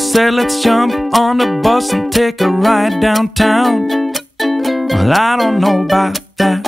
said, let's jump on the bus and take a ride downtown. Well, I don't know about that.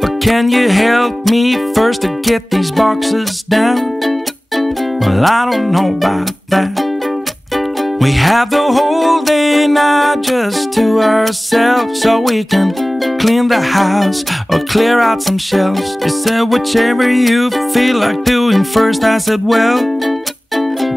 But can you help me first to get these boxes down? Well, I don't know about that. We have the whole day now just to ourselves so we can clean the house or clear out some shelves. You said whichever you feel like doing first. I said, well,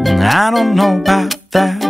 I don't know about that.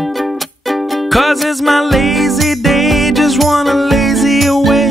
Cause it's my lazy day, just wanna lazy away.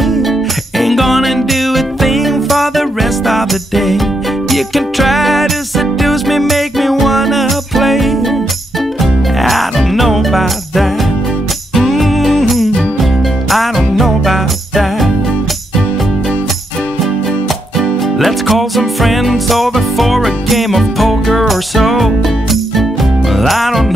Ain't gonna do a thing for the rest of the day. You can try to seduce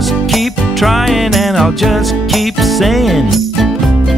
just keep trying, and I'll just keep saying,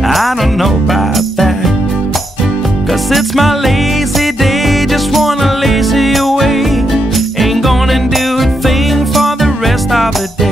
I don't know about that. Cause it's my lazy day, just wanna lazy away. Ain't gonna do a thing for the rest of the day.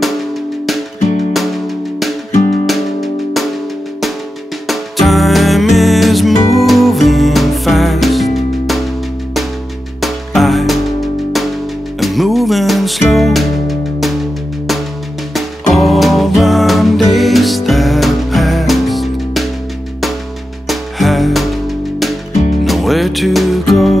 Nowhere to go.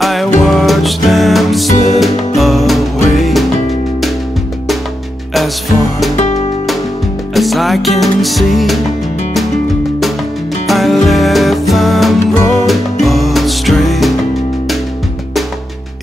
I watched them slip away as far as I can see. I let them roll astray.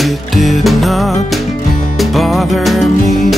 It did not bother me.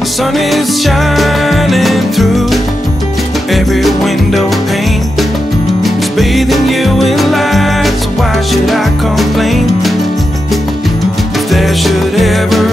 The sun is shining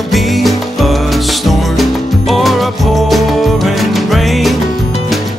be a storm or a pouring rain,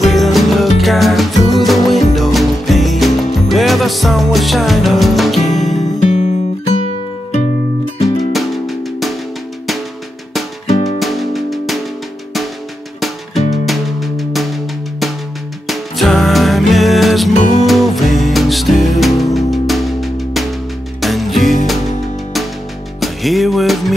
we'll look out through the window pane where the sun will shine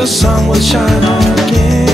the sun will shine again.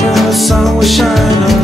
Where the sun will shine again.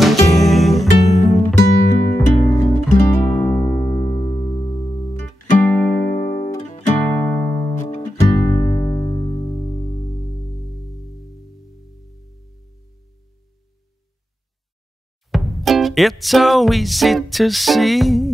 It's so easy to see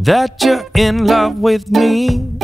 that you're in love with me.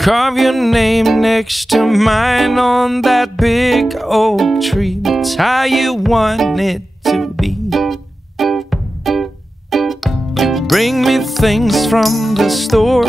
Carve your name next to mine on that big oak tree. It's how you want it to be. You bring me things from the store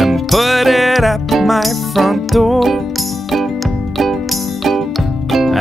and put it at my front door.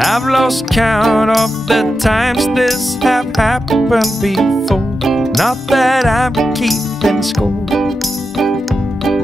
I've lost count of the times this have happened before. Not that I'm keeping score.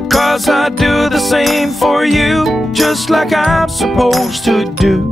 Cause I do the same for you, just like I'm supposed to do.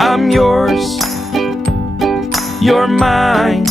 I'm yours, you're mine.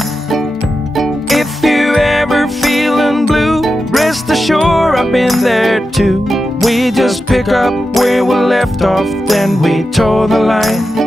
If you ever feeling blue, rest assured I've been there too. We just pick up where we left off, then we toe the line.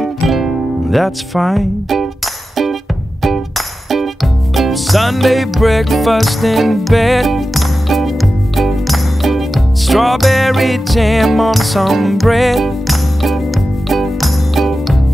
That's fine. Sunday breakfast in bed. Strawberry jam on some bread.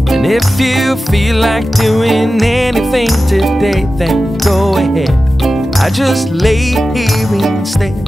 And if you feel like doing anything today, then go ahead. I just lay here instead.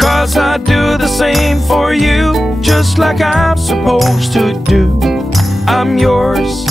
Cause I do the same for you, just like I'm supposed to do. I'm yours,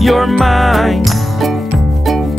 you're mine.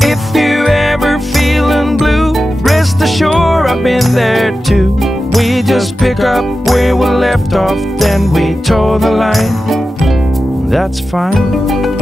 If you ever feeling blue, rest assured I've been there too. We just pick up where we left off, then we toe the line. That's fine.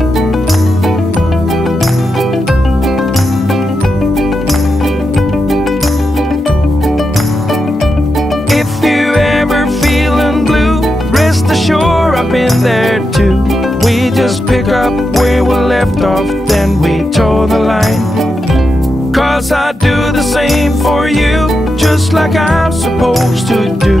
I've there too. We just pick up where we left off, then we toe the line. Cause I do the same for you, just like I'm supposed to do.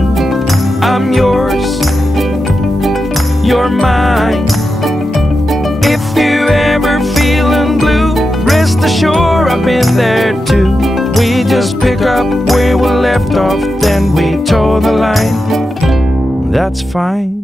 I'm yours, you're mine. If you ever feeling blue, rest assured I've been there too. We just pick up where we left off, then we toe the line. That's fine.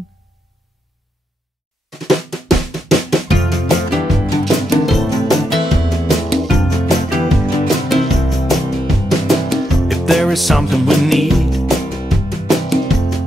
Is something we need,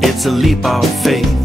it's a leap of faith.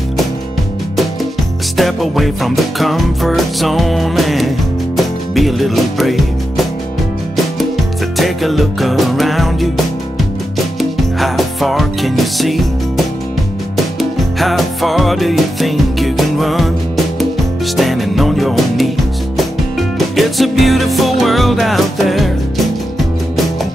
A step away from the comfort zone and be a little brave. So take a look around you. How far can you see? How far do you think you can run? Standing on your knees. It's a beautiful world out there.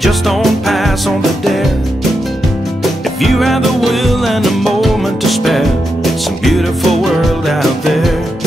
Just don't pass on the dare. If you have the will and a moment to spare, it's a beautiful world out there.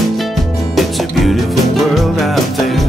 It's a beautiful world out there.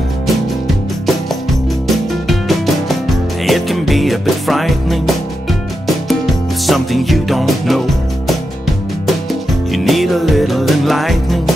It can be a bit frightening, something you don't know. You need a little enlightening,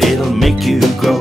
it'll make you grow.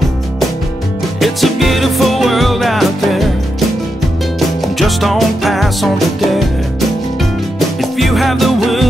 It's a beautiful. Just don't pass on the dare. If you have the will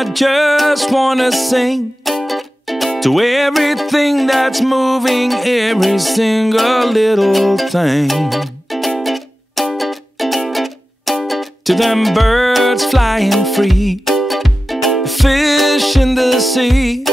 I just wanna sing to everything that's moving, every single little thing. To them birds flying free, fish in the sea,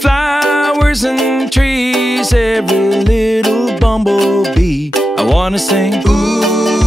flowers and trees, every little bumblebee. I wanna sing, ooh,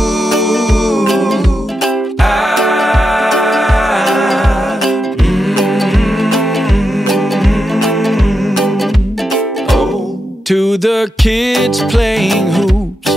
kids playing hoops,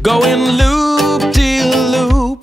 going loop de loop,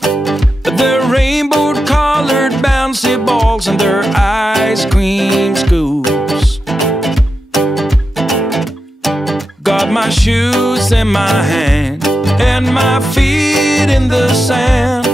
their rainbow colored bouncy balls and their ice cream scoops. Got my shoes and my hand and my feet in the sand.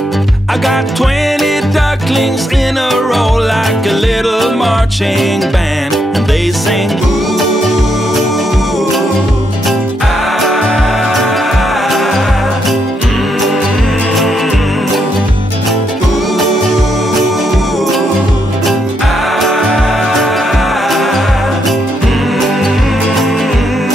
I got 20 ducklings in a row like a little marching band, and they sing.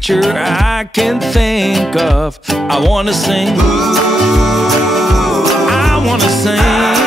Or creature I can think of. I wanna sing. I wanna sing.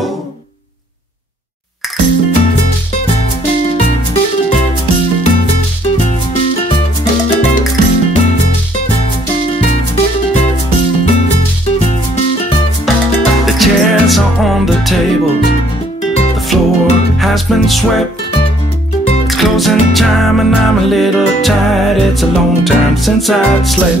I've slept.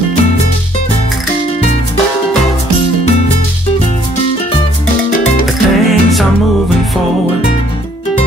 But things are moving forward.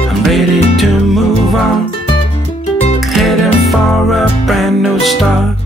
I'm ready to move on. Heading for a brand new start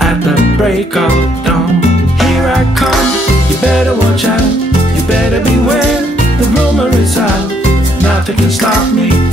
at the break of dawn. Here I come, you better watch out, you better beware. The rumor is out, nothing can stop me.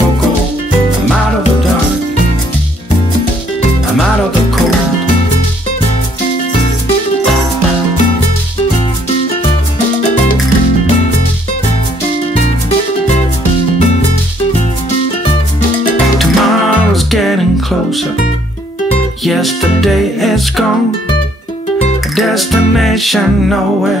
Destination nowhere.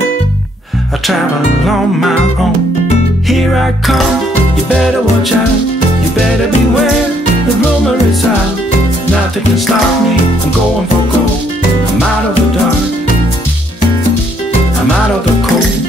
I travel on my own. Here I come. You better watch out. You better beware. The rumor is out. Nothing can stop me. I'm going for gold. I'm out of the dark. I'm out of the cold.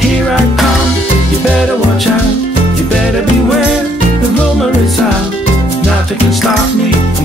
Here I come. You better watch out. You better beware. The rumor is out. Nothing can stop me.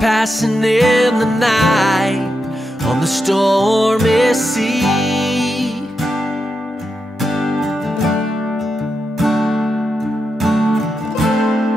Passing in the night on the stormy sea.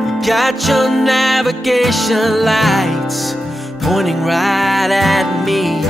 You got your navigation lights pointing right at me.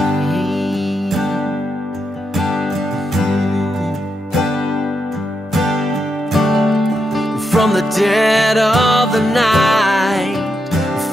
From the dead of the night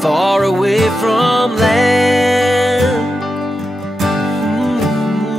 far away from land. Mm-hmm.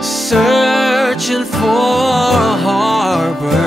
Searching for a harbor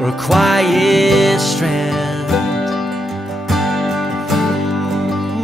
or a quiet strand.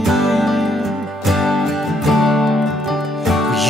Mm-hmm.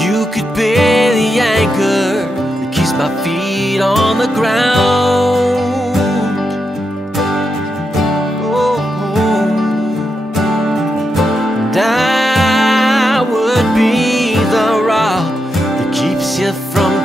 You could be the anchor that keeps my feet on the ground.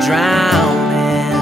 Drowning.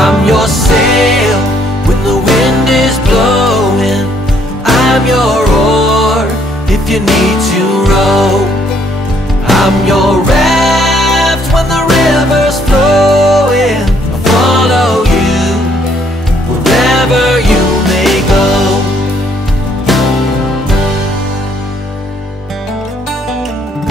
I'm your sail when the wind is blowing. I'm your oar if you need to row. I'm through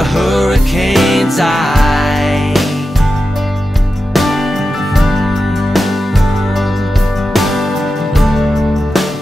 the hurricane's eye.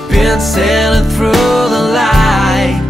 Been sailing through the light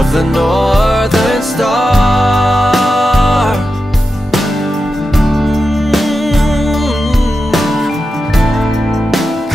of the northern star. Mm.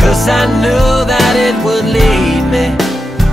Cause I knew that it would lead me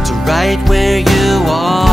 to right where you are.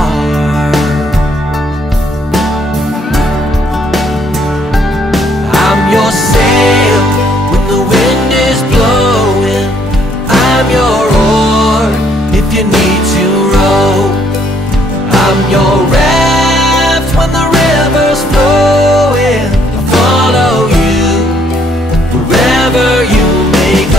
Your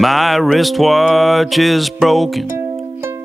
My wristwatch is broken,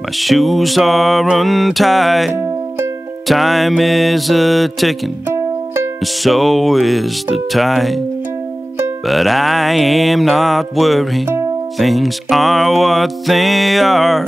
my shoes are untied. Time is a ticking, and so is the tide. But I am not worried, things are what they are.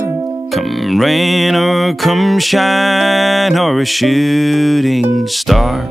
Come rain or come shine, or a shooting star.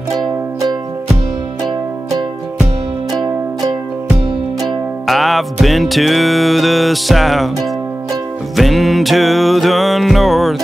I've been to the south, I've been to the north,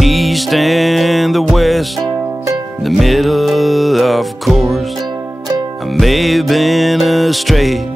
east and the west, the middle, of course. I may have been astray,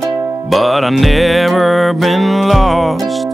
but I never been lost,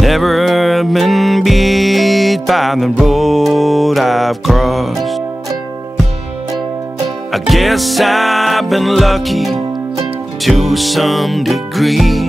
never been beat by the road I've crossed. I guess I've been lucky to some degree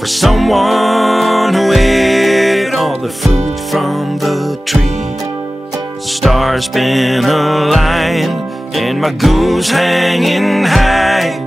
for someone who ate all the fruit from the tree. Stars been aligned and my goose hanging high.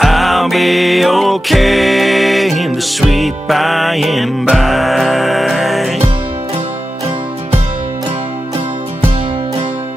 I'll be okay in the sweet by and by.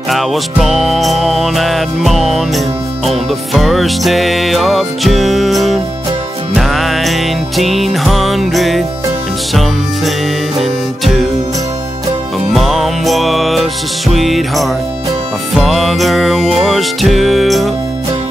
I was born on the first day of June, 1900 and something and two. My mom was a sweetheart, my father was too.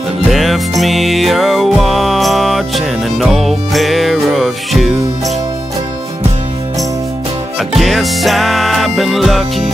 They left me a watch and an old pair of shoes. I guess I've been lucky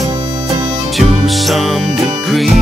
to some degree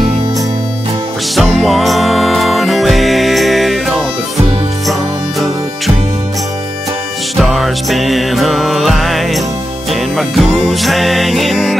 hanging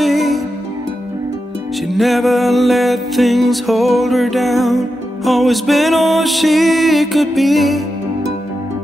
sea. She never let things hold her down, always been all she could be.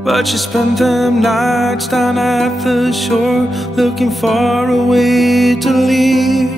But she spent them nights down at the shore, looking far away to leave.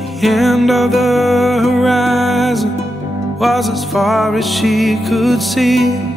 The end of the horizon was as far as she could see.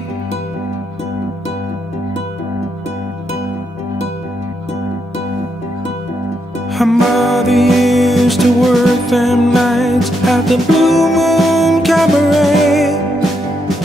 Her mother used to work them nights at the Blue Moon Cabaret.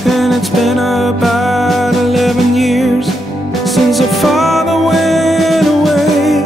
And it's been about 11 years since her father went away.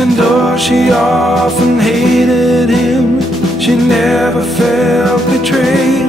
And though she often hated him, she never felt betrayed.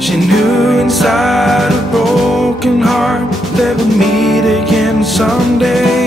She knew inside a broken heart they would meet again someday.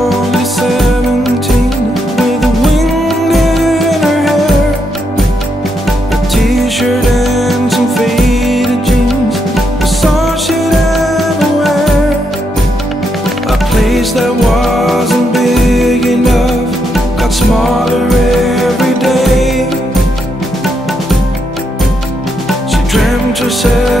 Dreamt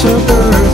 She's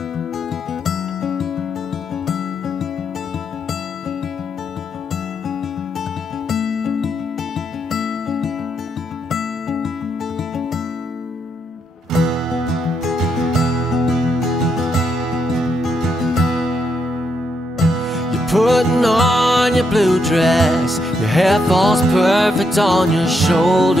putting on your blue dress. Your hair falls perfect on your shoulders.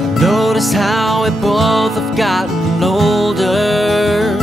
I notice how we both have gotten older.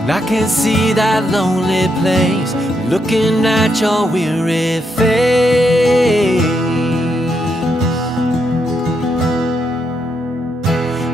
And I can see that lonely place looking at your weary face.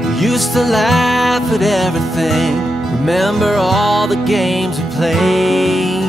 We used to laugh at everything. Remember all the games we played.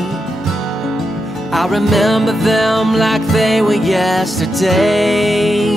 I remember them like they were yesterday.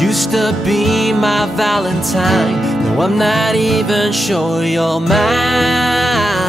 You used to be my Valentine. No, I'm not even sure you're mine.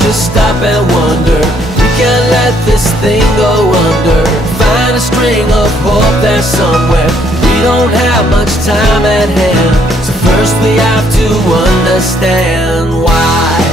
Just stop and wonder? We can't let this thing go under. Find a string of hope there somewhere. We don't have much time at hand. So first we have to understand why.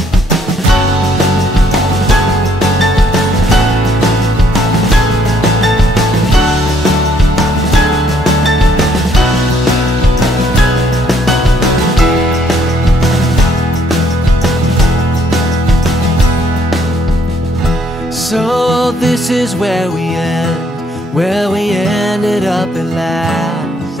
Is where we end, where we ended up at last.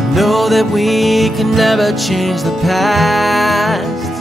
I know that we can never change the past.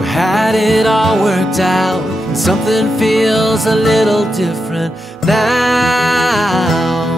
We had it all worked out, and something feels a little different now.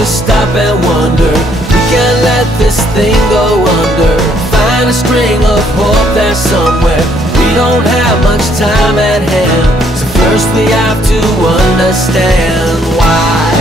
Just stop and wonder? We can't let this thing go under. Find a string of hope there somewhere. We don't have much time at hand. So first we have to understand why.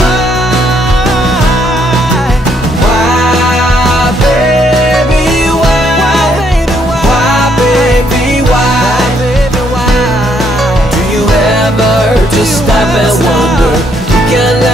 Why? Why, baby, why? Why, baby, why? Do you ever just stop and wonder?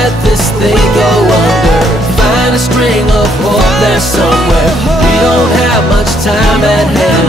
let this thing go under. Find a string of hope there somewhere. We don't have much time at hand.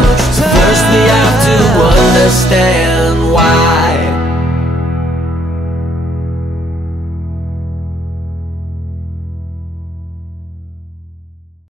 First we have to understand why.